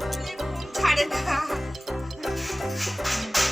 ঘুম ছাড়ে না গুড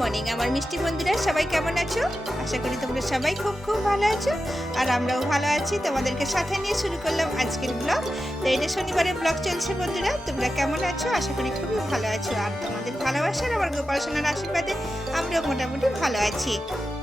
মর্নিং আমার মিষ্টি বন্ধুরা সবাই কেমন আছো? আশা করি তোমরা সবাই খুব খুব ভালো আছো আর আমরাও ভালো আছি। তোমাদেরকে সাথে নিয়ে শুরু করলাম আজকের ব্লগ তো এটা শনিবারের ব্লগ চলছে বন্ধুরা, তোমরা কেমন আছো? আশা করি খুবই ভালো আছো। আর তোমাদের ভালোবাসার, আমার গোপাল সোনার আশীর্বাদে আমরাও মোটামুটি ভালো আছি।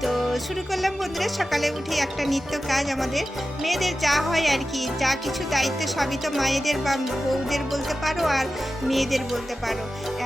তো শুরু করলাম বন্ধুরা, সকালে উঠে একটা নিত্য কাজ আমাদের। মেয়েদের যা হয় আর কি, যা কিছু দায়িত্ব সবই তো মায়েদের বা বউদের বলতে পারো আর মেয়েদের বলতে পারো।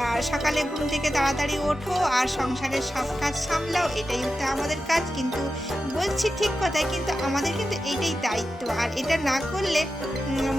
আর সকালে ঘুম থেকে তাড়াতাড়ি ওঠো আর সংসারের সব কাজ সামলাও, এটাই হচ্ছে আমাদের কাজ। কিন্তু বলছি ঠিক কথা কিন্তু আমাদের কিন্তু এইটাই দায়িত্ব। আর এটা না করলে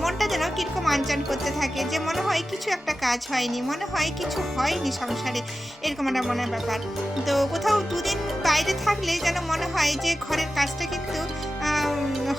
মনটা যেন কীরকম আনচান করতে থাকে, যে মনে হয় কিছু একটা কাজ হয়নি, মনে হয় কিছু হয়নি সংসারে, এরকম একটা মনের ব্যাপার। তো কোথাও দুদিন বাইরে থাকলে যেন মনে হয় যে ঘরের কাজটা কিন্তু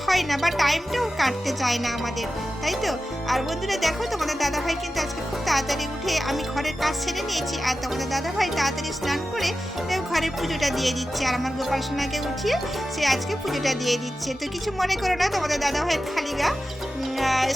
হয় না বা টাইমটাও কাটতে চায় না আমাদের, তাই তো? আর বন্ধুরা দেখো, তোমাদের দাদা ভাই কিন্তু আজকে খুব তাড়াতাড়ি উঠে আমি ঘরের কাজ সেরে নিয়েছি, আর তোমাদের দাদাভাই তাড়াতাড়ি স্নান করে ঘরের পুজোটা দিয়ে দিচ্ছে, আর আমার গোপাল সোনাকে উঠিয়ে সে আজকে পুজোটা দিয়ে দিচ্ছে। তো কিছু মনে করো না, তোমাদের দাদাভাইয়ের খালি গা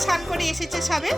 স্নান করে এসেছে সবে।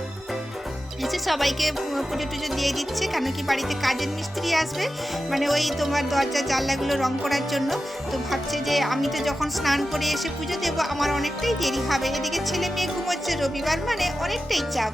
এসে সবাইকে পুজো টুজো দিয়ে দিচ্ছে, কেন কি বাড়িতে কাজের মিস্ত্রি আসবে। মানে ওই তোমার দরজা, জানলাগুলো রং করার জন্য। তো ভাবছে যে আমি তো যখন স্নান করে এসে পুজো দেবো, আমার অনেকটাই দেরি হবে। এদিকে ছেলে মেয়ে ঘুমোচ্ছে, রবিবার মানে অনেকটাই চাপ।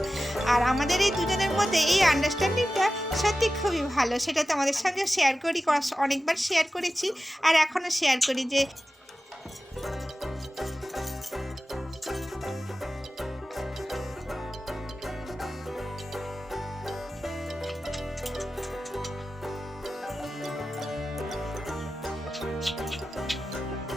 আর আমাদের এই দুজনের মধ্যে এই আন্ডারস্ট্যান্ডিংটা সত্যি খুবই ভালো। সেটা তো আমাদের সঙ্গে শেয়ার করি অনেকবার শেয়ার করেছি। আর এখনও শেয়ার করি যে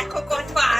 বন্ধুরা দেখো কত আদর এরকম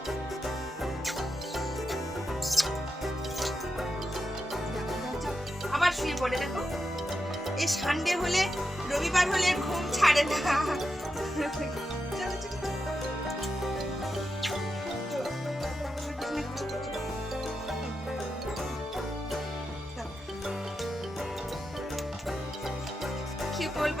কি বলব,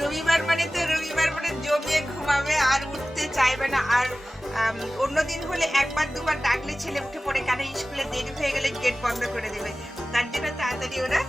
রবিবার মানে তো রবিবার মানে জমিয়ে ঘুমাবে, আর উঠতে চাইবে না। আর অন্যদিন হলে একবার দুবার ডাকলে ছেলে উঠে পড়ে কেন স্কুলে দেরি হয়ে গেলে গেট বন্ধ করে দেবে। তার জন্য তাড়াতাড়ি ওরা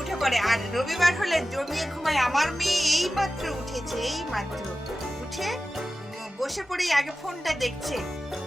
উঠে পড়ে। আর রবিবার হলে জমিয়ে ঘুমায়, আমার মেয়ে এই মাত্র উঠেছে এই মাত্র উঠে বসে পড়েই আগে ফোনটা দেখছে।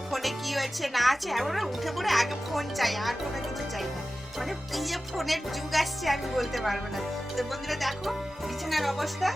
ফোনে কি হয়েছে না আছে আমরা উঠে পড়ে আগে ফোন চাই আর কোনো কিছু চাই না। মানে এই যে ফোনের যুগ আসছে, আমি বলতে পারব না। তো বন্ধুরা দেখো, বিছানার অবস্থা।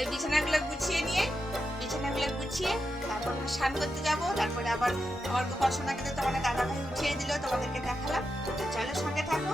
এই বিছানাগুলো গুছিয়ে নিয়ে, বিছানাগুলো গুছিয়ে তারপর স্নান করতে যাব। তারপরে আবার আমার গোপাল কিন্তু তোমাদের দাদা ভাই উঠিয়ে দিল, তোমাদেরকে দেখালাম। তো চলো সঙ্গে থাকো।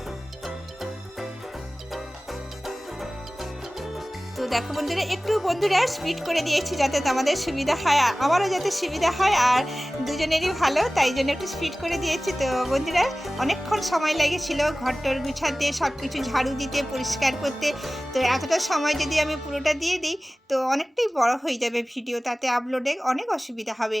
দেখো বন্ধুরা, একটু বন্ধুরা স্পিড করে দিয়েছি যাতে তোমাদের সুবিধা হয়, আমারও যাতে সুবিধা হয় আর দুজনেরই ভালো, তাই জন্য একটু স্পিড করে দিয়েছি। তো বন্ধুরা, অনেকক্ষণ সময় লেগেছিল ঘরটর গুছাতে সব কিছু ঝাড়ু দিতে, পরিষ্কার করতে। তো এতটা সময় যদি আমি পুরোটা দিয়ে দিই, তো অনেকটাই বড় হয়ে যাবে ভিডিও তাতে আপলোডে অনেক অসুবিধা হবে।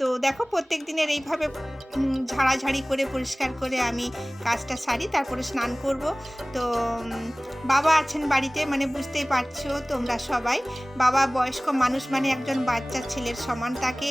তো দেখো প্রত্যেক দিনের এইভাবে ঝাড়াঝাড়ি করে, পরিষ্কার করে আমি কাজটা সারি, তারপরে স্নান করব। তো বাবা আছেন বাড়িতে মানে বুঝতেই পারছ তোমরা সবাই। বাবা বয়স্ক মানুষ মানে একজন বাচ্চা ছেলের সমান, তাকে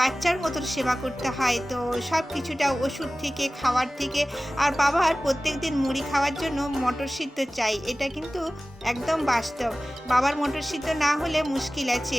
বাচ্চার মতো সেবা করতে হয়। তো সব কিছুটা ওষুধ থেকে, খাওয়ার থেকে, আর বাবা আর প্রত্যেক দিন মুড়ি খাওয়ার জন্য মটর সিদ্ধ চাই, এটা কিন্তু একদম বাস্তব। বাবার মটর সিদ্ধ না হলে মুশকিল আছে।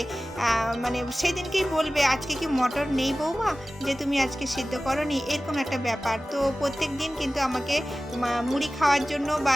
মানে সেদিনকেই বলবে, আজকে কি মটর নেই বৌমা? যে তুমি আজকে সিদ্ধ করনি। এরকম একটা ব্যাপার। তো প্রত্যেক দিন কিন্তু আমাকে মুড়ি খাওয়ার জন্য বা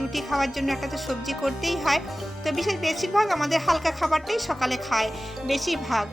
রুটি খাওয়ার জন্য একটা তো সবজি করতেই হয়। তো বিশেষ বেশিরভাগ আমাদের হালকা খাবারটাই সকালে খায়, বেশিরভাগ।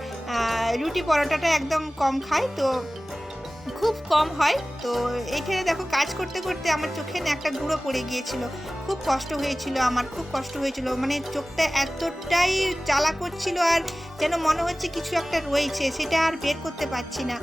রুটি পরোটাটা একদম কম খায়, তো খুব কম হয়। তো এখানে দেখো কাজ করতে করতে আমার চোখে না একটা গুঁড়ো পড়ে গিয়েছিল। খুব কষ্ট হয়েছিল, আমার খুব কষ্ট হয়েছিল। মানে চোখটা এতটাই জ্বালা করছিল আর যেন মনে হচ্ছে কিছু একটা রয়েছে, সেটা আর বের করতে পারছি না।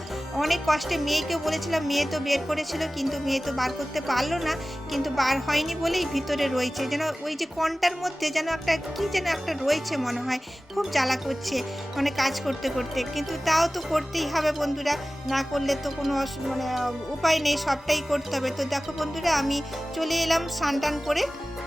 অনেক কষ্টে মেয়েকে বলেছিলাম, মেয়ে তো বের করেছিল, কিন্তু মেয়ে তো বার করতে পারল না, কিন্তু বার হয়নি বলেই ভিতরে রয়েছে। যেন ওই যে কনটার মধ্যে যেন একটা, কি যেন একটা রয়েছে মনে হয়, খুব জ্বালা করছে মানে কাজ করতে করতে। কিন্তু তাও তো করতেই হবে বন্ধুরা, না করলে তো কোনো মানে উপায় নেই, সবটাই করতে হবে। তো দেখো বন্ধুরা, আমি চলে এলাম স্নান টান করে।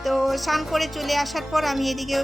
তো স্নান করে চলে আসার পর আমি এদিকে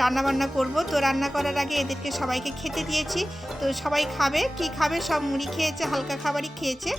রান্না বান্না করব। তো রান্না করার আগে এদেরকে সবাইকে খেতে দিয়েছি। তো সবাই খাবে, কি খাবে? সব মুড়ি খেয়েছে, হালকা খাবারই খেয়েছে।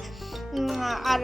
আর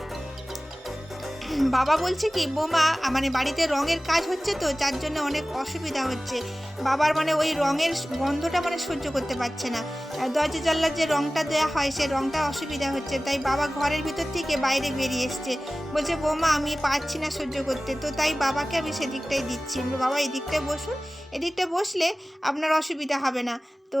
বাবা বলছে কি, বোমা মানে বাড়িতে রঙের কাজ হচ্ছে তো, যার জন্য অনেক অসুবিধা হচ্ছে। বাবার মানে ওই রঙের গন্ধটা মানে সহ্য করতে পারছে না। দরজা জানলার যে রঙটা দেওয়া হয়, সে রঙটা অসুবিধা হচ্ছে। তাই বাবা ঘরের ভিতর থেকে বাইরে বেরিয়ে এসছে। বলছে, বোমা, আমি পাচ্ছি না সহ্য করতে। তো তাই বাবাকে আমি সেদিকটাই দিচ্ছি। বাবা এদিকটায় বসুন। এদিকটা বসলে আপনার অসুবিধা হবে না। তো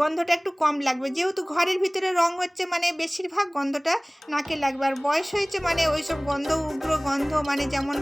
গন্ধটা একটু কম লাগবে। যেহেতু ঘরের ভিতরে রং হচ্ছে মানে বেশিরভাগ গন্ধটা নাকে লাগবে। আর বয়স হয়েছে মানে ওইসব গন্ধ, উগ্র গন্ধ মানে যেমন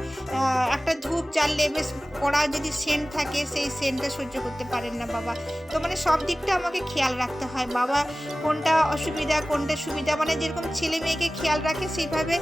একটা ধূপ জ্বাললে বেশ কড়া যদি সেন্ট থাকে, সেই সেন্টটা সহ্য করতে পারেন না বাবা। তো মানে সব দিকটা আমাকে খেয়াল রাখতে হয়। বাবা কোনটা অসুবিধা, কোনটা সুবিধা মানে যেরকম ছেলে মেয়েকে খেয়াল রাখে, সেইভাবে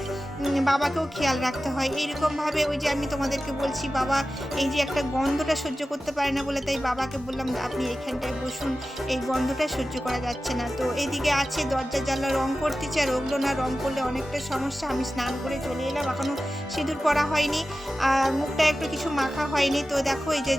বাবাকেও খেয়াল রাখতে হয়। এইরকমভাবে ওই যে আমি তোমাদেরকে বলছি, বাবা এই যে একটা গন্ধটা সহ্য করতে পারে না বলে তাই বাবাকে বললাম, আপনি এইখানটায় বসুন। এই গন্ধটা সহ্য করা যাচ্ছে না। তো এদিকে আছে দরজা জানলা রং করতেছে, আর ওগুলো না রং করলে অনেকটা সমস্যা। আমি স্নান করে চলে এলাম এখনও সিঁদুর পরা হয়নি। আর মুখটা একটু কিছু মাখা হয়নি। তো দেখো, এই যে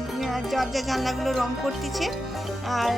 দরজা জানলাগুলো রং করতেছে। আর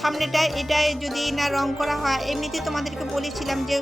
সামনেটা, এটায় যদি না রং করা হয়, এমনিতে তোমাদেরকে বলেছিলাম যে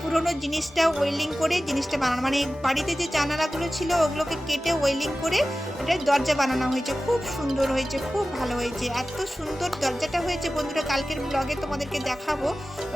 পুরোনো জিনিসটা ওয়েল্ডিং করে জিনিসটা বানানো মানে বাড়িতে যে জানালাগুলো ছিল, ওগুলোকে কেটে ওয়েল্ডিং করে এটা দরজা বানানো হয়েছে। খুব সুন্দর হয়েছে, খুব ভালো হয়েছে। এত সুন্দর দরজাটা হয়েছে বন্ধুরা, কালকের ব্লগে তোমাদেরকে দেখাবো।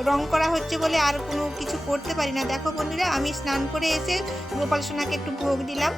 রং করা হচ্ছে বলে আর কোনো কিছু করতে পারি না। দেখো বন্ধুরা, আমি স্নান করে এসে গোপাল সোনাকে একটু ভোগ দিলাম।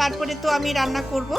তারপরে তো আমি রান্না করব।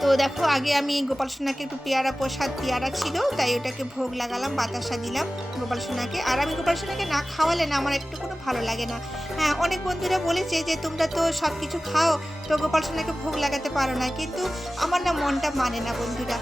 তো দেখো, আগে আমি গোপাল সোনাকে একটু পেয়ারা প্রসাদ, পেয়ারা ছিল, তাই ওটাকে ভোগ লাগালাম, বাতাসা দিলাম গোপাল সোনাকে। আর আমি গোপাল সোনাকে না খাওয়ালে না, আমার একটু কোনো ভালো লাগে না। হ্যাঁ অনেক বন্ধুরা বলেছে যে, তোমরা তো সব কিছু খাও, তো গোপাল সোনাকে ভোগ লাগাতে পারো না। কিন্তু আমার না মনটা মানে না বন্ধুরা।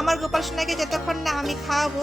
আমার গোপাল সোনাকে যতক্ষণ না আমি খাওয়াবো,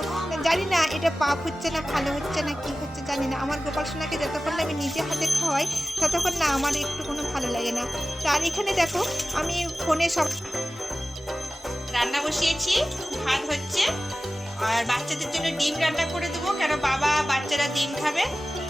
জানি না এটা পাপ হচ্ছে না, ভালো হচ্ছে না, কি হচ্ছে জানি না। আমার গোপাল সোনাকে যতক্ষণ না আমি নিজে হাতে খাওয়াই, ততক্ষণ না আমার একটু কোনো ভালো লাগে না। তার এখানে দেখো, আমি ফোনে সব রান্না বসিয়েছি। ভাত হচ্ছে। আর বাচ্চাদের জন্য ডিম রান্না করে দেবো, কেন বাবা, বাচ্চারা ডিম খাবে।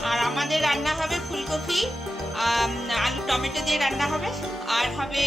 আর আমাদের রান্না হবে ফুলকপি আলু, টমেটো দিয়ে রান্না হবে। আর হবে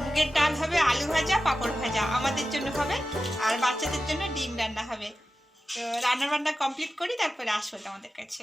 মুগের ডাল হবে আলু ভাজা, পাঁপড় ভাজা, আমাদের জন্য হবে। আর বাচ্চাদের জন্য ডিম রান্না হবে। তো রান্না বান্না কমপ্লিট করি, তারপরে আসব তোমাদের কাছে।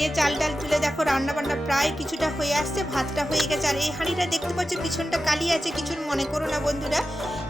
তো চাল ডাল তুলে দেখো রান্না বান্না প্রায় কিছুটা হয়ে আসছে, ভাতটা হয়ে গেছে। আর এই হাঁড়িটা দেখতে পাচ্ছ, পিছনটা কালি আছে কিছু মনে করো না বন্ধুরা।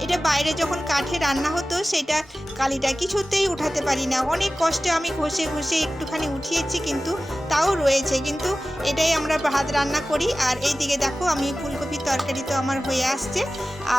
এটা বাইরে যখন কাঠে রান্না হতো, সেটা কালিটা কিছুতেই উঠাতে পারি না। অনেক কষ্টে আমি ঘষে ঘষে একটুখানি উঠিয়েছি, কিন্তু তাও রয়েছে। কিন্তু এটাই আমরা ভাত রান্না করি। আর এই দিকে দেখো, আমি ফুলকপির তরকারি তো আমার হয়ে আসছে।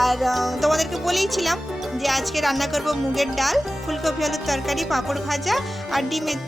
আর তোমাদেরকে বলেইছিলাম যে আজকে রান্না করব মুগের ডাল, ফুলকপি, আলুর তরকারি, পাঁপড় ভাজা আর ডিমের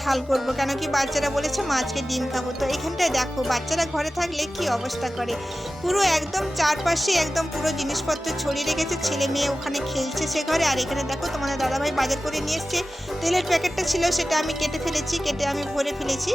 ঝাল করব। কেন কি বাচ্চারা বলেছে, মা, আজকে ডিম খাব। তো এখানটায় দেখো, বাচ্চারা ঘরে থাকলে কি অবস্থা করে? পুরো একদম চারপাশে একদম পুরো জিনিসপত্র ছড়িয়ে রেখেছে। ছেলে মেয়ে ওখানে খেলছে সে ঘরে। আর এখানে দেখো, তোমাদের দাদাভাই বাজার করে নিয়ে এসছে। তেলের প্যাকেটটা ছিল, সেটা আমি কেটে ফেলেছি, কেটে আমি ভরে ফেলেছি।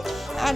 আর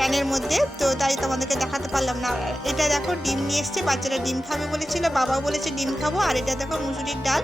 ক্যানের মধ্যে। তো তাই তোমাদেরকে দেখাতে পারলাম না। এটা দেখো ডিম নিয়ে এসছে, বাচ্চারা ডিম খাবে বলেছিল, বাবাও বলেছে ডিম খাব। আর এটা দেখো মুসুরির ডাল।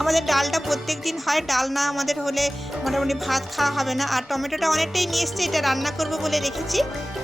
আমাদের ডালটা প্রত্যেক দিন হয়, ডাল না আমাদের হলে মোটামুটি ভাত খাওয়া হবে না। আর টমেটোটা অনেকটাই নিয়ে এসছে, এটা রান্না করব বলে রেখেছি।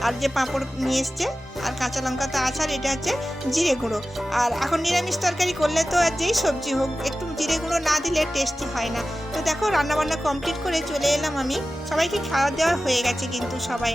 আর যে পাঁপড় নিয়ে এসছে, আর কাঁচা লঙ্কা তো আছে, আর এটা হচ্ছে জিরে গুঁড়ো। আর এখন নিরামিষ তরকারি করলে তো আর যেই সবজি হোক, একটু জিরে গুঁড়ো না দিলে টেস্টি হয় না। তো দেখো রান্না বান্না কমপ্লিট করে চলে এলাম আমি। সবাইকে খাওয়া দাওয়া হয়ে গেছে কিন্তু সবাই।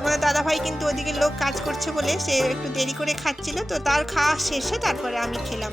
তোমাদের দাদাভাই কিন্তু ওদিকে লোক কাজ করছে বলে সে একটু দেরি করে খাচ্ছিল। তো তার খাওয়া শেষে তারপরে আমি খেলাম।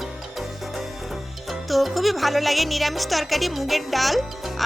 তো খুবই ভালো লাগে নিরামিষ তরকারি, মুগের ডাল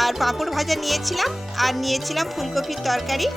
আর পাঁপড় ভাজা নিয়েছিলাম আর নিয়েছিলাম ফুলকপির তরকারি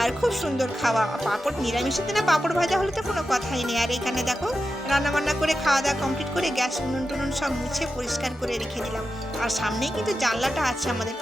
আর খুব সুন্দর খাওয়া। পাঁপড় নিরামিষের না পাঁপড় ভাজা হলে তো কোনো কথাই নেই। আর এখানে দেখো রান্নাবান্না করে খাওয়া দাওয়া কমপ্লিট করে গ্যাস নুন টুনুন সব মুছে পরিষ্কার করে রেখে দিলাম। আর সামনেই কিন্তু জানলাটা আছে আমাদের।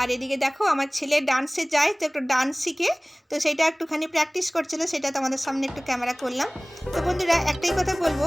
আর এদিকে দেখো, আমার ছেলে ডান্সে যায়, তো একটু ডান্স শিখে, তো সেটা একটুখানি প্র্যাকটিস করছিল, সেটা তোমাদের সামনে একটু ক্যামেরা করলাম। তো বন্ধুরা, একটাই কথা বলব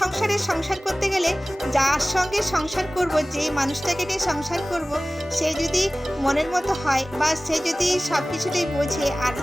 সংসারে সংসার করতে গেলে যার সঙ্গে সংসার করব যে মানুষটাকে নিয়ে সংসার করব, সে যদি মনের মতো হয় বা সে যদি সব কিছুতেই বোঝে, আর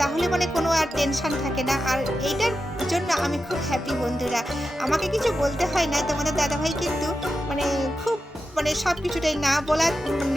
তাহলে মানে কোনো আর টেনশন থাকে না। আর এইটার জন্য আমি খুব হ্যাপি বন্ধুরা। আমাকে কিছু বলতে হয় না, তোমাদের দাদাভাই কিন্তু মানে খুব মানে সব কিছুটাই না বলা,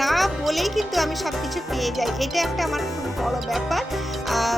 না বলেই কিন্তু আমি সব কিছু পেয়ে যাই। এটা একটা আমার খুব বড় ব্যাপার।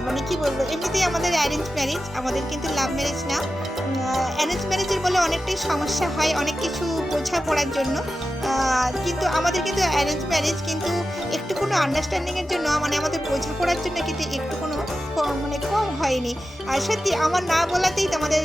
মানে কি বলব, এমনিতেই আমাদের অ্যারেঞ্জ ম্যারেজ আমাদের কিন্তু লাভ ম্যারেজ না। অ্যারেঞ্জ ম্যারেজের বলে অনেকটাই সমস্যা হয়, অনেক কিছু বোঝা পড়ার জন্য কিন্তু আমাদের কিন্তু অ্যারেঞ্জ ম্যারেজ কিন্তু একটু কোনো আন্ডারস্ট্যান্ডিংয়ের জন্য মানে আমাদের বোঝাপড়ার জন্য কিন্তু একটু কোনো মানে কম হয়নি। আর সত্যি আমার না বলাতেই তোমাদের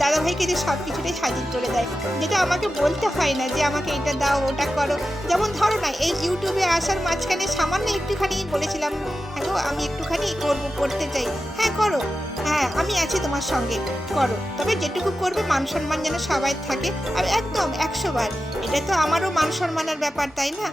দাদাভাই কিন্তু সব কিছুটাই হাজির করে দেয়। যেটা আমাকে বলতে হয় না যে আমাকে এটা দাও, ওটা করো। যেমন ধরো না, এই ইউটিউবে আসার মাঝখানে সামান্য একটুখানি বলেছিলাম হ্যাঁ আমি একটুখানি করব, করতে চাই। হ্যাঁ করো। হ্যাঁ আমি আছি তোমার সঙ্গে, করো। তবে যেটুকু করবে, মান সম্মান যেন সবাই থাকে। আর একদম, একশো বার। এটা তো আমারও মান সম্মানের ব্যাপার, তাই না?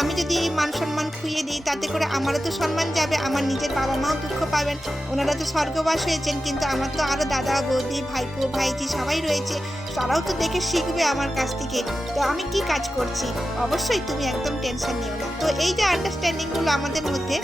আমি যদি মান সম্মান খুইয়ে দিই, তাতে করে আমারও তো সম্মান যাবে, আমার নিজের বাবা মাও দুঃখ পাবেন। ওনারা তো স্বর্গবাস হয়েছেন, কিন্তু আমার তো আরও দাদা, বৌদি, ভাইপো, ভাইজি সবাই রয়েছে। তারাও তো দেখে শিখবে আমার কাছ থেকে। তো আমি কি কাজ করছি? অবশ্যই তুমি একদম টেনশন নিও না। তো এই যে আন্ডারস্ট্যান্ডিংগুলো আমাদের মধ্যে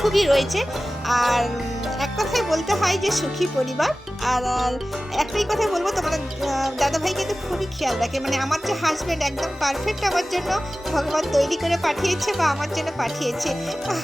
খুবই রয়েছে, আর এক কথায় বলতে হয় যে সুখী পরিবার। আর একটাই কথা বলব তোমাদের আহ, দাদাভাই কিন্তু খুবই খেয়াল রাখে। মানে আমার যে হাজব্যান্ড একদম পারফেক্ট আমার জন্য ভগবান তৈরি করে পাঠিয়েছে বা আমার জন্য পাঠিয়েছে।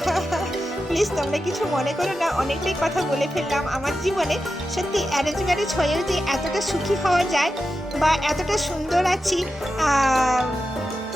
প্লিজ তোমরা কিছু মনে করো না অনেকটাই কথা বলে ফেললাম। আমার জীবনে সত্যি অ্যারেঞ্জ ম্যারেজ হয়েও যে এতটা সুখী হওয়া যায় বা এতটা সুন্দর আছি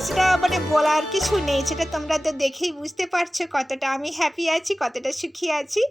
সেটা মানে বলার কিছু নেই, সেটা তোমরা তো দেখেই বুঝতে পারছ কতটা আমি হ্যাপি আছি, কতটা সুখী আছি,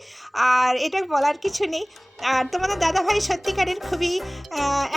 আর এটা বলার কিছু নেই। আর তোমাদের দাদাভাই সত্যিকারের খুবই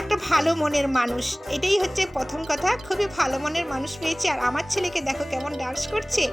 একটা ভালো মনের মানুষ, এটাই হচ্ছে প্রথম কথা, খুবই ভালো মনের মানুষ পেয়েছি, আর আমার ছেলেকে দেখো কেমন ডান্স করছে,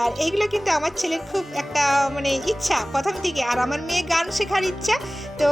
আর এইগুলো কিন্তু আমার ছেলের খুব একটা মানে ইচ্ছা প্রথম থেকে আর আমার মেয়ে গান শেখার ইচ্ছা, তো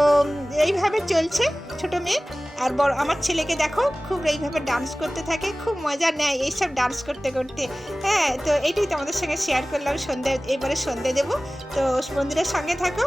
এইভাবে চলছে, ছোট মেয়ে। আর বড় আমার ছেলেকে দেখো, খুব এইভাবে ডান্স করতে থাকে, খুব মজা নেয় এইসব ডান্স করতে করতে। হ্যাঁ তো এইটাই তোমাদের সঙ্গে শেয়ার করলাম, সন্ধ্যে, এবারে সন্ধ্যে দেবো। তো বন্ধুদের সঙ্গে থাকো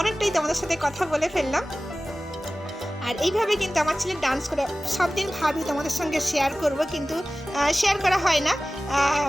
অনেকটাই তোমাদের সাথে কথা বলে ফেললাম। আর এইভাবে কিন্তু আমার ছেলে ডান্স করে সব দিন ভাবি তোমাদের সঙ্গে শেয়ার করব, কিন্তু শেয়ার করা হয় না।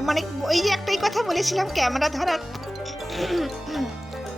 মানে ওই যে একটাই কথা বলেছিলাম ক্যামেরা ধরার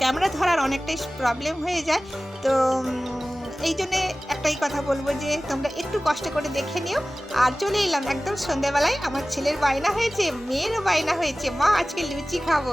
ক্যামেরা ধরার অনেকটাই প্রবলেম হয়ে যায়। তো এই জন্যে একটাই কথা বলব যে, তোমরা একটু কষ্ট করে দেখে নিও। আর চলে এলাম একদম সন্ধ্যেবেলায়। আমার ছেলের বায়না হয়েছে, মেয়েরও বায়না হয়েছে। মা, আজকে লুচি খাব।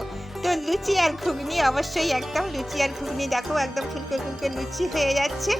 তো লুচি আর ঘুগনি, অবশ্যই একদম লুচি আর ঘুগনি। দেখো একদম ফুলকে ফুলকে লুচি হয়ে যাচ্ছে।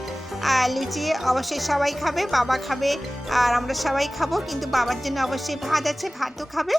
আর লুচি অবশ্যই সবাই খাবে, বাবা খাবে, আর আমরা সবাই খাব। কিন্তু বাবার জন্য অবশ্যই ভাত আছে, ভাতও খাবে।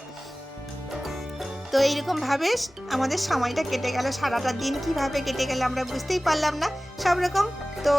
তো এইরকমভাবে আমাদের সময়টা কেটে গেল, সারাটা দিন কীভাবে কেটে গেল আমরা বুঝতেই পারলাম না, সব রকম। তো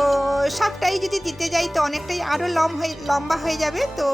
সবটাই যদি দিতে যাই তো অনেকটাই আরও লম হয়ে, লম্বা হয়ে যাবে। তো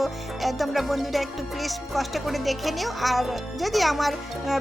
তোমরা বন্ধুরা একটু প্লিজ কষ্ট করে দেখে নিও। আর যদি আমার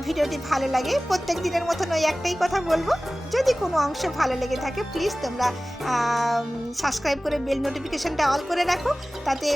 ভিডিওটি ভালো লাগে, প্রত্যেক দিনের মতন ওই একটাই কথা বলব। যদি কোনো অংশ ভালো লেগে থাকে প্লিজ তোমরা সাবস্ক্রাইব করে বেল নোটিফিকেশনটা অল করে রাখো। তাতে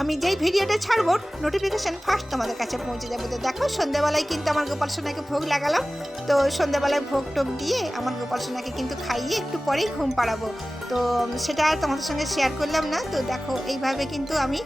আমি যেই ভিডিওটা ছাড়বো নোটিফিকেশন ফার্স্ট তোমাদের কাছে পৌঁছে যাবে। তো দেখো, সন্ধ্যাবেলায় কিন্তু আমার গোপাল সোনাকে ভোগ লাগালাম। তো সন্ধ্যাবেলায় ভোগ টোগ দিয়ে আমার গোপাল সোনাকে কিন্তু খাইয়ে একটু পরেই ঘুম পাড়াবো। তো সেটা আর তোমাদের সঙ্গে শেয়ার করলাম না। তো দেখো, এইভাবে কিন্তু আমি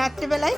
রাত্রেবেলায়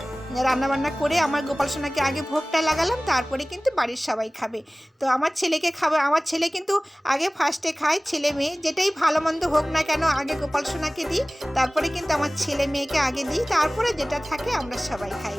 রান্নাবান্না করে আমার গোপাল সোনাকে আগে ভোগটা লাগালাম, তারপরে কিন্তু বাড়ির সবাই খাবে। তো আমার ছেলেকে খাবে, আমার ছেলে কিন্তু আগে ফার্স্টে খায়, ছেলে মেয়ে, যেটাই ভালো মন্দ হোক না কেন আগে গোপাল সোনাকে দিই, তারপরে কিন্তু আমার ছেলে মেয়েকে আগে দিই, তারপরে যেটা থাকে আমরা সবাই খাই।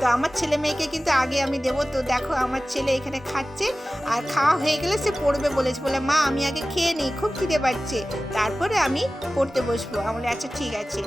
তো আমার ছেলে মেয়েকে কিন্তু আগে আমি দেবো। তো দেখো আমার ছেলে এখানে খাচ্ছে আর খাওয়া হয়ে গেলে সে পড়বে বলেছে। বলে, মা, আমি আগে খেয়ে নিই, খুব খিদে পাচ্ছে। তারপরে আমি পড়তে বসবো। আমার আচ্ছা ঠিক আছে।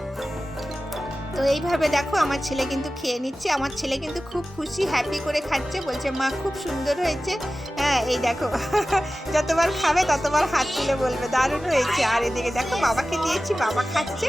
তো এইভাবে দেখো আমার ছেলে কিন্তু খেয়ে নিচ্ছে, আমার ছেলে কিন্তু খুব খুশি হ্যাপি করে খাচ্ছে, বলছে, মা, খুব সুন্দর হয়েছে। হ্যাঁ এই দেখো, যতবার খাবে ততবার হাত তুলে বলবে, দারুণ হয়েছে। আর এদিকে দেখো, বাবাকে দিয়েছি, বাবা খাচ্ছে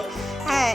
হ্যাঁ।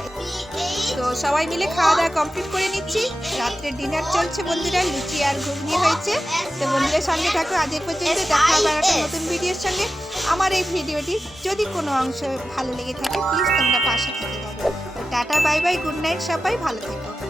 তো সবাই মিলে খাওয়া দাওয়া কমপ্লিট করে নিচ্ছি। রাত্রে ডিনার চলছে বন্ধুরা, লুচি আর ঘুগনি হয়েছে। তো বন্ধুদের সঙ্গে থাকো আজের পর্যন্ত, দেখা আবার একটা নতুন ভিডিওর সঙ্গে। আমার এই ভিডিওটি যদি কোনো অংশ ভালো লেগে থাকে প্লিজ তোমরা পাশে থেকে যাবে। Tata bye bye good night সবাই ভালো থেকো।